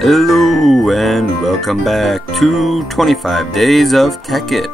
Hello and welcome back to 25 Days of Tekkit.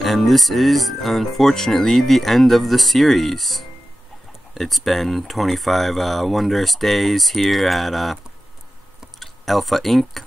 And this is unfortunately the end of the series. It's been 25 uh, wondrous days here at uh, Alpha Inc.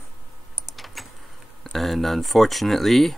And unfortunately,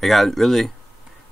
I got really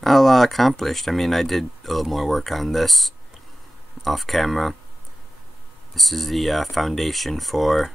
not a lot accomplished. I mean, I did a little more work on this off camera. This is the uh, foundation for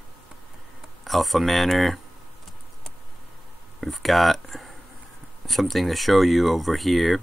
Alpha Manor. We've got something to show you over here.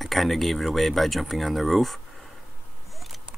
I kind of gave it away by jumping on the roof.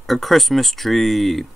A Christmas tree.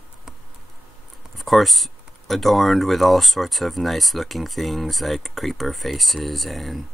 Of course, adorned with all sorts of nice looking things like creeper faces and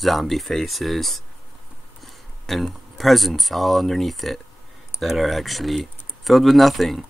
zombie faces and presents all underneath it that are actually filled with nothing.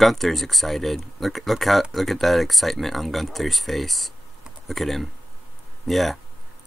Gunther's excited. Look look how look at that excitement on Gunther's face. Look at him. Yeah.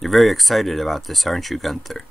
You're very excited about this, aren't you, Gunther?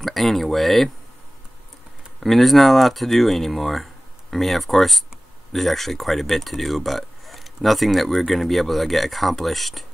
But anyway, I mean there's not a lot to do anymore. I mean of course there's actually quite a bit to do, but nothing that we're going to be able to get accomplished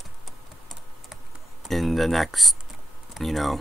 in the next, you know,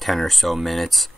10 or so minutes.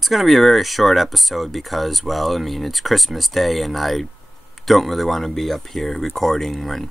It's going to be a very short episode because, well, I mean, it's Christmas Day and I don't really want to be up here recording when,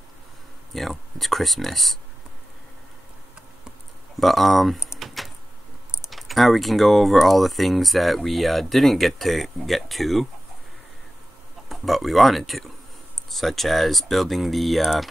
you know, it's Christmas. But, um, now we can go over all the things that we uh, didn't get to get to, but we wanted to. Such as building the uh,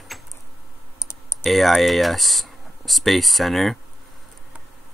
AIAS Space Center,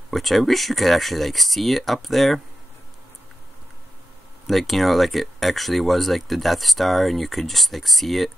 which I wish you could actually like see it up there like you know like it actually was like the Death Star and you could just like see it.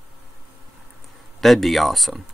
That'd be awesome.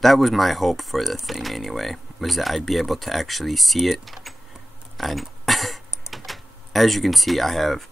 That was my hope for the thing anyway was that I'd be able to actually see it. And as you can see I have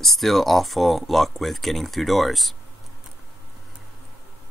still awful luck with getting through doors.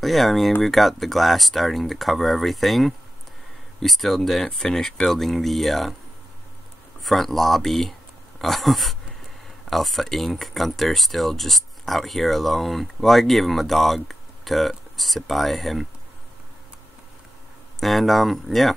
But yeah I mean we've got the glass starting to cover everything. We still didn't finish building the uh, front lobby of Alpha Inc. Gunther's still just out here alone. Well, I gave him a dog to sit by him. And, um, yeah.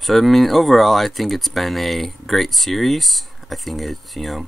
So, I mean, overall, I think it's been a great series. I think it's, you know,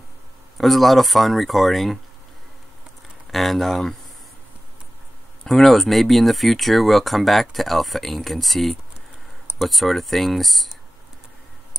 it was a lot of fun recording. And, um, who knows, maybe in the future we'll come back to Alpha Inc. and see what sort of things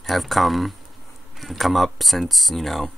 have come come up since, you know,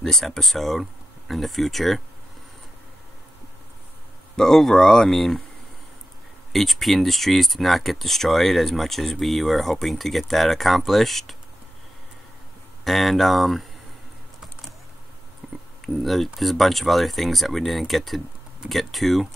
this episode in the future. But overall, I mean, HP Industries did not get destroyed as much as we were hoping to get that accomplished. And, um, there's a bunch of other things that we didn't get to get to.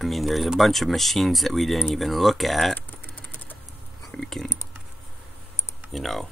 I mean, there's a bunch of machines that we didn't even look at can you know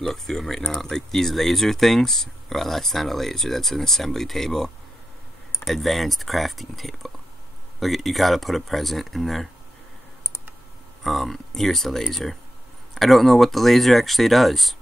look through them right now. Like these laser things well that's not a laser that's an assembly table. Advanced crafting table. Look you gotta put a present in there. Um here's the laser. I don't know what the laser actually does.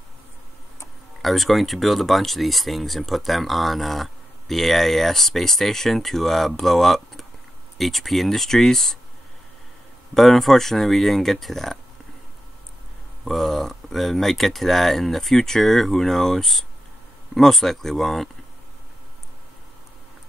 I was going to build a bunch of these things and put them on uh, the AIS space station to uh, blow up HP Industries but unfortunately we didn't get to that well, we might get to that in the future, who knows. Most likely won't.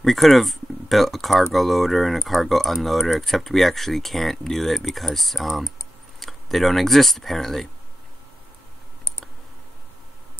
We could have built a cargo loader and a cargo unloader, except we actually can't do it because um, they don't exist apparently.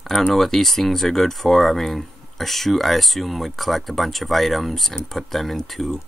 I don't know what these things are good for. I mean, a chute I assume would collect a bunch of items and put them into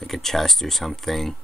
like a chest or something.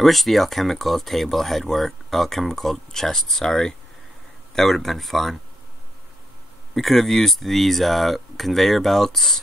I wish the alchemical table had worked. Alchemical chest, sorry. That would have been fun. We could have used these uh, conveyor belts.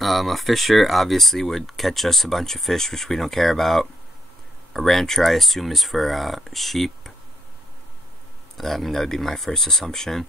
Um, a fisher obviously would catch us a bunch of fish, which we don't care about. A rancher, I assume, is for uh, sheep. I mean, that would be my first assumption.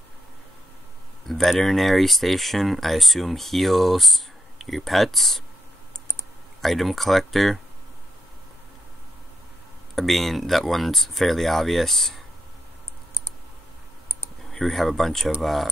Veterinary station, I assume heals your pets item collector. I mean, that one's fairly obvious. Here we have a bunch of uh,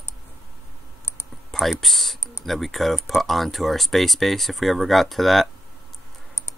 pipes that we could have put onto our space base if we ever got to that.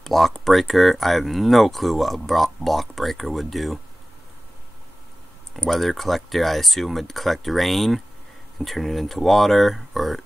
Block breaker. I have no clue what a block breaker would do. Weather collector, I assume would collect rain and turn it into water or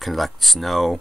collect snow.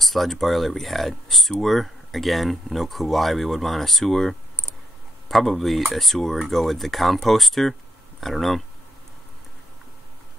Sludge boiler we had. Sewer, again, no clue why we would want a sewer. Probably a sewer would go with the composter. I don't know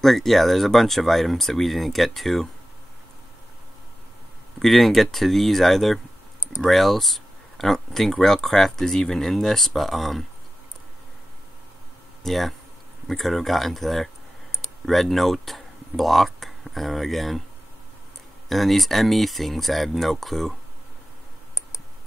like yeah, there's a bunch of items that we didn't get to. We didn't get to these either. Rails. I don't think Railcraft is even in this, but um yeah, we could have gotten to there. Red note block uh, again. And then these ME things, I have no clue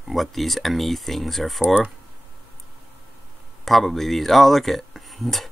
what these ME things are for. Probably these. Oh, look at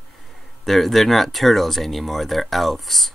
They're they're not turtles anymore. They're elves.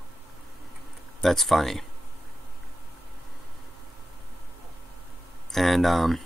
That's funny. And um,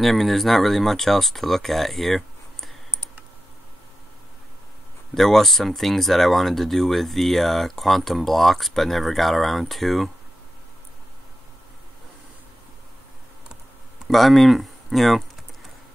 I mean, there's not really much else to look at here. There was some things that I wanted to do with the uh, quantum blocks, but never got around to. But I mean, you know,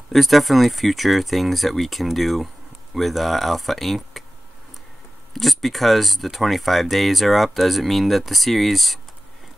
there's definitely future things that we can do with uh, Alpha Inc. Just because the 25 days are up doesn't mean that the series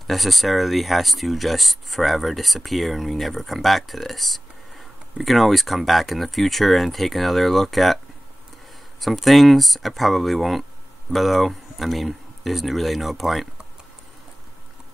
necessarily has to just forever disappear and we never come back to this. We can always come back in the future and take another look at some things. I probably won't, though. I mean, there's really no point.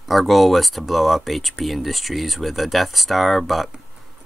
Our goal was to blow up HP Industries with a Death Star, but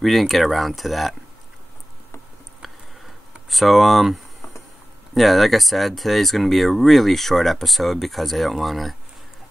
we didn't get around to that. So, um, yeah, like I said, today's going to be a really short episode because I don't want to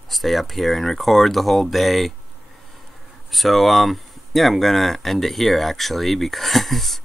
stay up here and record the whole day. So, um, yeah, I'm going to end it here actually because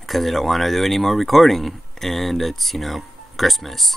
because I don't want to do any more recording and it's, you know, Christmas.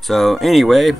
So, anyway,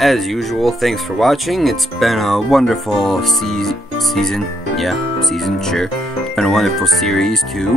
as usual, thanks for watching. It's been a wonderful se season. Yeah, season, sure. It's been a wonderful series, too.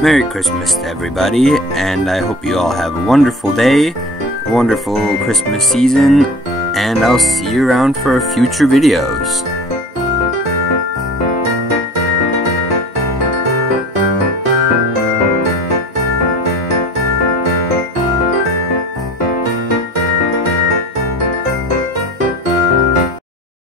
Merry Christmas to everybody, and I hope you all have a wonderful day, a wonderful Christmas season, and I'll see you around for future videos.